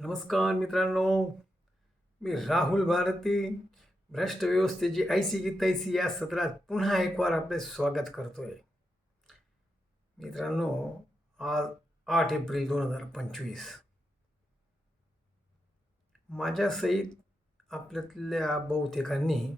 नमस्कार मित्रांनो मी राहुल भारती भ्रष्ट व्यवस्थेची ऐसी की तैसी या सत्रात पुन्हा एक वार आपले स्वागत करतोय. मित्रांनो आज आठ एप्रिल दोन हजार पंचवीस. माझ्यासहित आपल्यातल्या बहुतेकांनी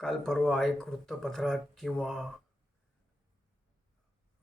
काल परवा एक वृत्तपत्रात किंवा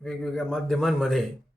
वेगवेगळ्या माध्यमांमध्ये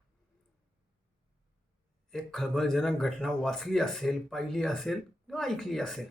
एक खळबळजनक घटना वाचली असेल पाहिली असेल किंवा ऐकली असेल.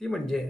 ती म्हणजे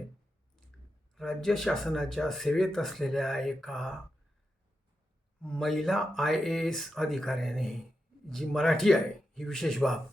राज्य शासनाच्या सेवेत असलेल्या एका महिला आय ए एस अधिकाऱ्याने जी मराठी आहे ही विशेष बाब.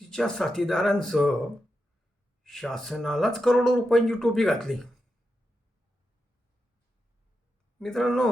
तिच्या साथीदारांसह शासनालाच करोडो रुपयांची टोपी घातली. मित्रांनो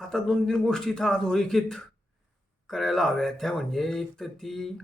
आता दोन तीन गोष्टी इथं अधोरेखित करायला हव्या त्या म्हणजे एक तर ती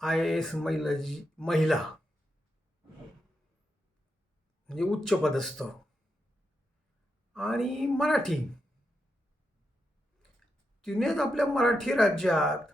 आय ए एस महिला जी महिला. म्हणजे उच्च पदस्थ. आणि मराठी. तिनेच आपल्या मराठी राज्यात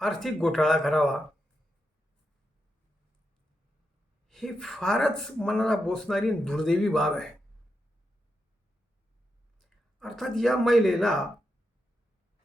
आर्थिक घोटाळा करावा. हे फारच मनाला बोसणारी दुर्दैवी बाब आहे. अर्थात या महिलेला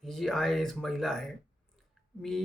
ही जी आय एस महिला आहे मी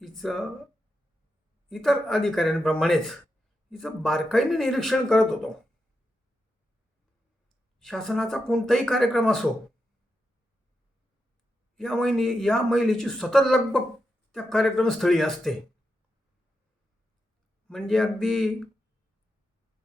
हिचं इतर अधिकाऱ्यांप्रमाणेच हिचं बारकाईने निरीक्षण करत होतो. शासनाचा कोणताही कार्यक्रम असो या महिने या महिलेची सतत लगबग त्या कार्यक्रमस्थळी असते. म्हणजे अगदी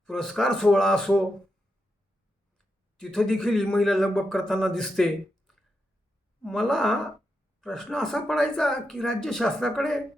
पुरस्कार सोहळा असो तिथं देखील ही महिला लगबग करताना दिसते. मला प्रश्न असा पडायचा की राज्य शासनाकडे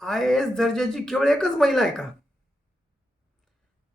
आय ए एस दर्जाची केवळ एकच महिला आहे का?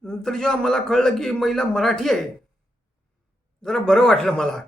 नंतर जेव्हा मला कळलं की महिला मराठी आहे जरा बरं वाटलं मला.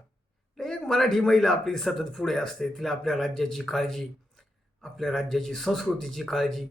एक मराठी महिला आपली सतत पुढे असते तिला आपल्या राज्याची काळजी आपल्या राज्याची संस्कृतीची काळजी.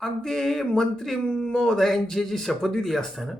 अगदी मंत्री महोदयांची जी शपथविधी असताना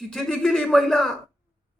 तिथे देखील ही महिला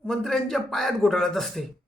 मंत्र्यांच्या पायात घोटाळत असते.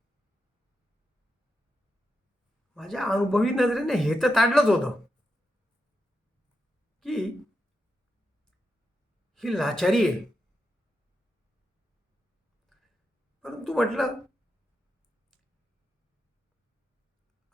माझ्या अनुभवी नजरेने हे तर ताडलंच होतं. की ही लाचारी आहे. परंतु म्हटलं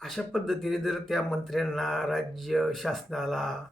अशा पद्धतीने जर त्या मंत्र्यांना राज्य शासनाला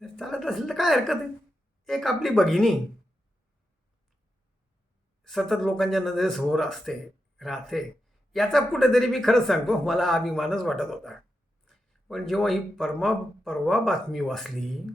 जर चालत असेल तर काय हरकत आहे? एक आपली भगिनी. सतत लोकांच्या नजरेसमोर असते राहते. याचा कुठेतरी मी खरंच सांगतो मला अभिमानच वाटत होता. पण जेव्हा ही परमा परवा बातमी वाचली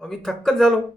आम्ही थक्कच झालो.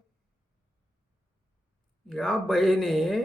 या बहिणे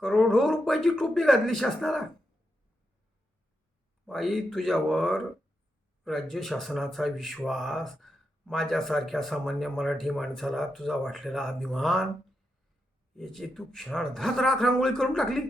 करोडो रुपयाची टोपी घातली शासनाला. बाई तुझ्यावर राज्य शासनाचा विश्वास माझ्यासारख्या सामान्य मराठी माणसाला तुझा वाटलेला अभिमान याची तू क्षणार्धात राख रांगोळी करून टाकली.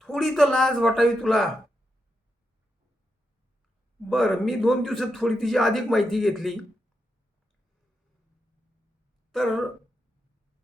थोडी तर लाज वाटावी तुला. बरं मी दोन दिवसात थोडी तिची अधिक माहिती घेतली. तर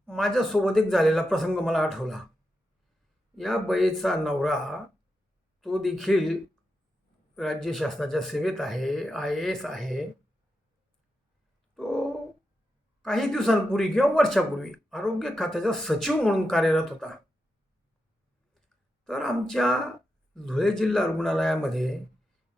माझ्यासोबत एक झालेला प्रसंग मला आठवला. या बयेचा नवरा तो देखील राज्य शासनाच्या सेवेत आहे आय ए एस आहे. काही दिवसांपूर्वी किंवा वर्षापूर्वी आरोग्य खात्याचा सचिव म्हणून कार्यरत होता. तर आमच्या धुळे जिल्हा रुग्णालयामध्ये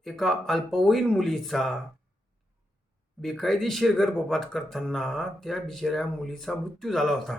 एका अल्पवयीन मुलीचा बेकायदेशीर गर्भपात करताना त्या बिचाऱ्या मुलीचा मृत्यू झाला होता.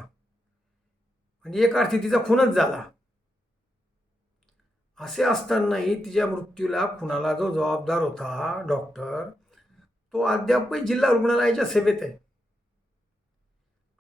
म्हणजे एका अर्थी तिचा खूनच झाला. असे असतानाही तिच्या मृत्यूला खुनाला जो जबाबदार होता डॉक्टर तो अद्यापही जिल्हा रुग्णालयाच्या सेवेत आहे.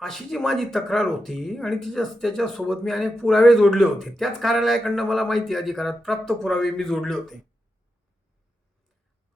अशी जी माझी तक्रार होती आणि तिच्या त्याच्यासोबत मी अनेक पुरावे जोडले होते. त्याच कार्यालयाकडनं मला माहिती अधिकारात प्राप्त पुरावे मी जोडले होते.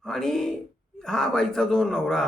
आणि हा बाईचा जो नवरा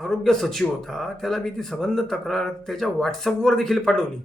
आरोग्य सचिव होता त्याला मी ती संबंध तक्रार त्याच्या व्हॉट्सअपवर देखील पाठवली.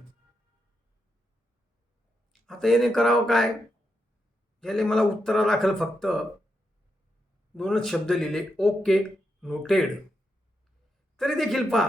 आता याने करावं काय? याने मला उत्तरा दाखल फक्त दोनच शब्द लिहिले. Okay noted. तरी देखील पा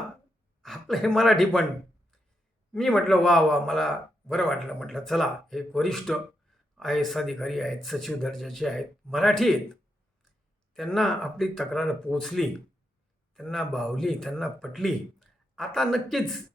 आपलं हे मराठी पण. मी म्हटलं वा वा मला बरं वाटलं. म्हटलं चला हे वरिष्ठ आय एस अधिकारी आहेत सचिव दर्जाचे आहेत मराठी आहेत. त्यांना आपली तक्रार पोचली त्यांना भावली त्यांना पटली. आता नक्कीच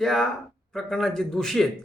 त्या प्रकरणात जे दोषी आहेत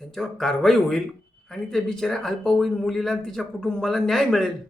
त्यांच्यावर कारवाई होईल आणि ते बिचाऱ्या अल्पवयीन मुलीला तिच्या कुटुंबाला न्याय मिळेल.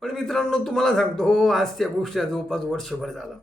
पण मित्रांनो तुम्हाला सांगतो हो, आज त्या गोष्टी जवळपास वर्षभर झालं.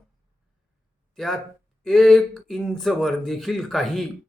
त्यात एक इंचवर देखील काही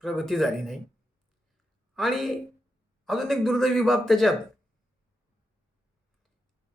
प्रगती झाली नाही. आणि अजून एक दुर्दैवी बाब त्याच्यात.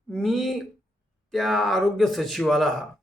मी त्या आरोग्य सचिवाला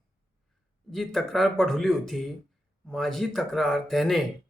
जी तक्रार पाठवली होती माझी तक्रार त्याने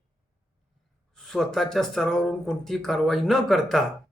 स्वतःच्या स्तरावरून कोणती कारवाई न करता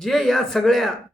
जे या सगळ्या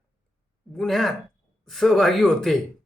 गुन्ह्यात सहभागी होते.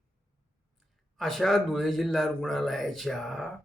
अशा धुळे जिल्हा रुग्णालयाच्या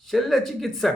शल्यचिकित्सक.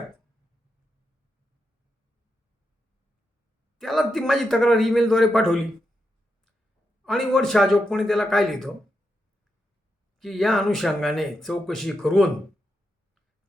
त्याला ती माझी तक्रार ईमेलद्वारे पाठवली. आणि वर कोणी त्याला काय लिहितो? की या अनुषंगाने चौकशी करून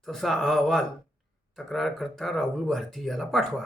तसा अहवाल तक्रारकर्ता राहुल भारती याला पाठवा.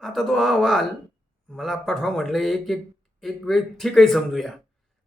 आता तो अहवाल मला पाठवा म्हटलं एक एक एक वेळ ठीकही समजूया.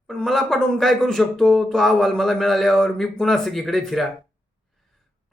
पण मला पाठवून काय करू शकतो? तो अहवाल मला मिळाल्यावर मी पुन्हा सगळीकडे फिरा.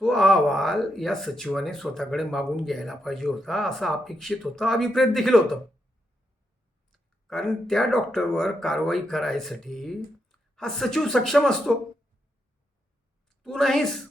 तो अहवाल या सचिवाने स्वतःकडे मागून घ्यायला पाहिजे होता असा अपेक्षित होता अभिप्रेत देखील होतं. कारण त्या डॉक्टरवर कारवाई करायसाठी हा सचिव सक्षम असतो. तू नाहीस.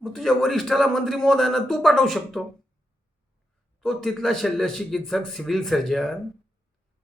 मग तुझ्या वरिष्ठाला मंत्री महोदयांना तू पाठवू शकतो. तो तिथला शल्यचिकित्सक सिव्हिल सर्जन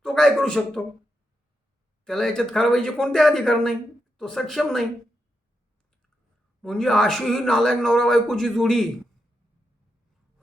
तो काय करू शकतो? त्याला याच्यात कारवाईचे कोणते अधिकार नाही तो सक्षम नाही. म्हणजे आशु ही नालायक नवरा बायकोची जोडी.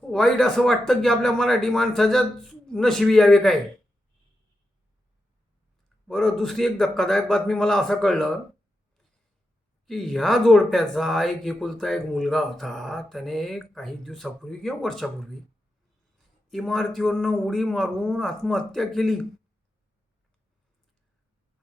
वाईट असं वाटतं की आपल्या मराठी माणसाच्याच नशिबी यावे काय? बरं दुसरी एक धक्कादायक बातमी मला असं कळलं की ह्या जोडप्याचा एक एकुलता एक मुलगा होता. त्याने काही दिवसापूर्वी किंवा वर्षापूर्वी इमारतीवरनं उडी मारून आत्महत्या केली.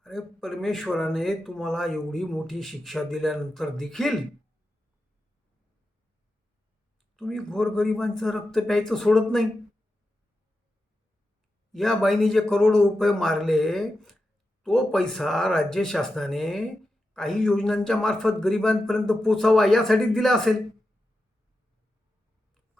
अरे परमेश्वराने तुम्हाला एवढी मोठी शिक्षा दिल्यानंतर देखील तुम्ही घोरगरिबांचं रक्त प्यायचं सोडत नाही. या बाईने जे करोडो रुपये मारले तो पैसा राज्य शासनाने काही योजनांच्या मार्फत गरिबांपर्यंत पोचावा यासाठी दिला असेल.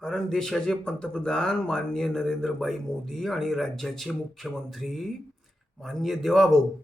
कारण देशाचे पंतप्रधान माननीय नरेंद्रबाई मोदी आणि राज्याचे मुख्यमंत्री माननीय देवाभाऊ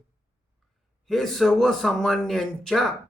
हे सर्वसामान्यांच्या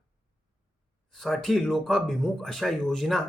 साठी लोकाभिमुख अशा योजना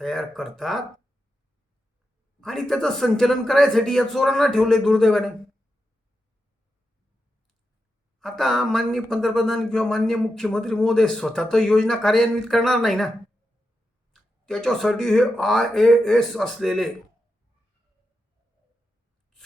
तयार करतात. आणि त्याचं संचलन करायसाठी या चोरांना ठेवले दुर्दैवाने. आता माननीय पंतप्रधान किंवा माननीय मुख्यमंत्री महोदय स्वतः तर योजना कार्यान्वित करणार नाही ना? त्याच्यासाठी हे आय ए एस असलेले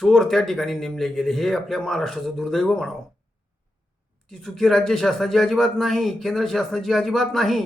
चोर त्या ठिकाणी नेमले गेले. हे आपल्या महाराष्ट्राचं दुर्दैव म्हणावं. ती चुकी राज्य शासनाची अजिबात नाही केंद्र शासनाची अजिबात नाही.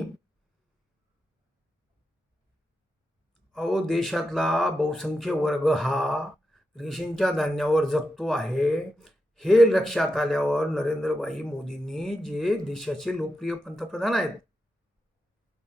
अहो देशातला बहुसंख्य वर्ग हा रेशींच्या धान्यावर जगतो आहे. हे लक्षात आल्यावर नरेंद्रभाई मोदींनी जे देशाचे लोकप्रिय पंतप्रधान आहेत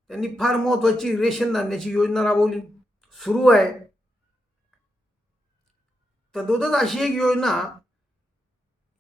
त्यांनी फार महत्त्वाची रेशन धान्याची योजना राबवली. सुरू आहे. तदोदच अशी एक योजना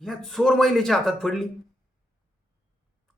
ह्या चोर महिलेच्या हातात पडली.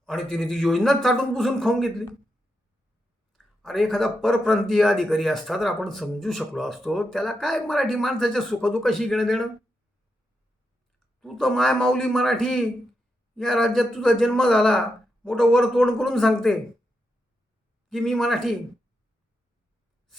आणि तिने ती योजनाच चाटून पुसून खाऊन घेतली. अरे एखादा परप्रांतीय अधिकारी असता तर आपण समजू शकलो असतो त्याला काय मराठी माणसाच्या सुखदुःखाशी घेणं देणं? तू तर माय माऊली मराठी या राज्यात तुझा जन्म झाला मोठं वर तोंड करून सांगते की मी मराठी.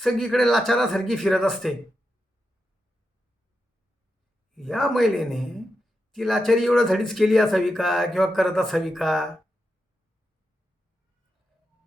सगळीकडे लाचारासारखी फिरत असते. या महिलेने ती लाचारी एवढ्यासाठीच केली असावी का किंवा करत असावी का?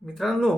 मित्रांनो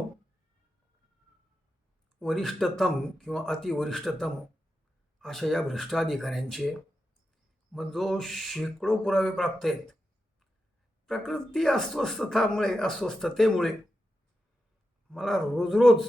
वरिष्ठतम किंवा अतिवरिष्ठतम अशा या भ्रष्टाधिकाऱ्यांचे मग जो शेकडो पुरावे प्राप्त आहेत. प्रकृती अस्वस्थतामुळे अस्वस्थतेमुळे मला रोज रोज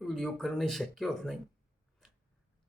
व्हिडिओ करणे शक्य होत नाही.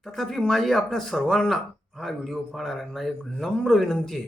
तथापि माझी आपल्या सर्वांना हा व्हिडिओ पाहणाऱ्यांना एक नम्र विनंती आहे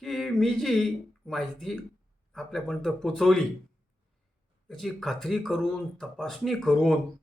की मी जी माहिती आपल्यापर्यंत पोचवली. त्याची खात्री करून तपासणी करून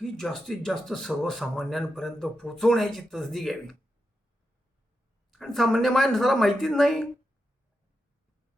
ही जास्तीत जास्त सर्वसामान्यांपर्यंत पोचवण्याची तसदी घ्यावी. कारण सामान्य माणसाला माहितीच नाही.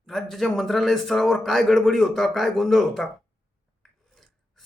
राज्याच्या मंत्रालय स्तरावर काय गडबडी होता काय गोंधळ होता.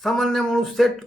सामान्य माणूस थेट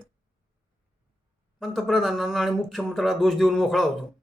पंतप्रधानांना आणि मुख्यमंत्र्याला दोष देऊन मोकळा होतो.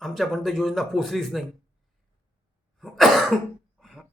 आमच्यापर्यंत योजना पोचलीच नाही.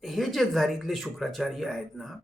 हे जे झारीतले शुक्राचार्य आहेत ना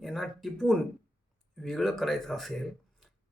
यांना टिपून वेगळं करायचं असेल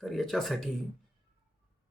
तर याच्यासाठी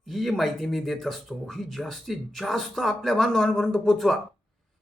ही जी माहिती मी देत असतो ही जास्तीत जास्त आपल्या बांधवांपर्यंत पोचवा.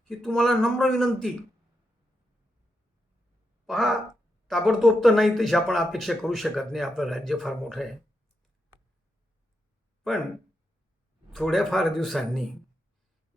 ही तुम्हाला नम्र विनंती. पहा ताबडतोब तर नाही तशी आपण अपेक्षा करू शकत नाही आपलं राज्य फार मोठं आहे. पण थोड्याफार दिवसांनी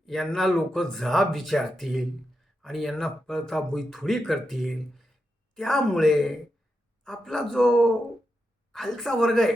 यांना लोक जाब विचारतील आणि यांना पळताबोई थोडी करतील. त्यामुळे आपला जो खालचा वर्ग आहे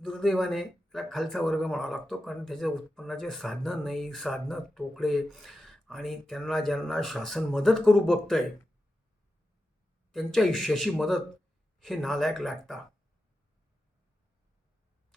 दुर्दैवाने त्याला खालचा वर्ग म्हणावा लागतो. कारण त्याच्या उत्पन्नाचे साधनं नाही साधनं तोकडे आणि त्यांना ज्यांना शासन मदत करू बघतंय त्यांच्या आयुष्याची मदत हे नालायक लागता.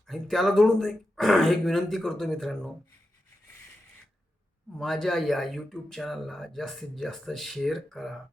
आणि त्याला जोडून एक विनंती करतो मित्रांनो माझ्या या यूट्यूब चॅनलला जास्तीत जास्त शेअर करा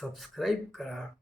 सबस्क्राईब करा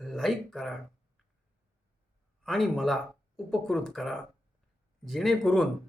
लाईक करा आणि मला उपकृत करा जेणेकरून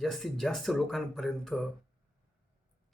जास्तीत जास्त लोकांपर्यंत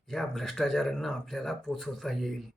या भ्रष्टाचारांना आपल्याला पोचवता येईल.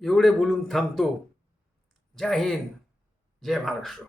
एवढे बोलून थांबतो. जय हिंद. जय महाराष्ट्र.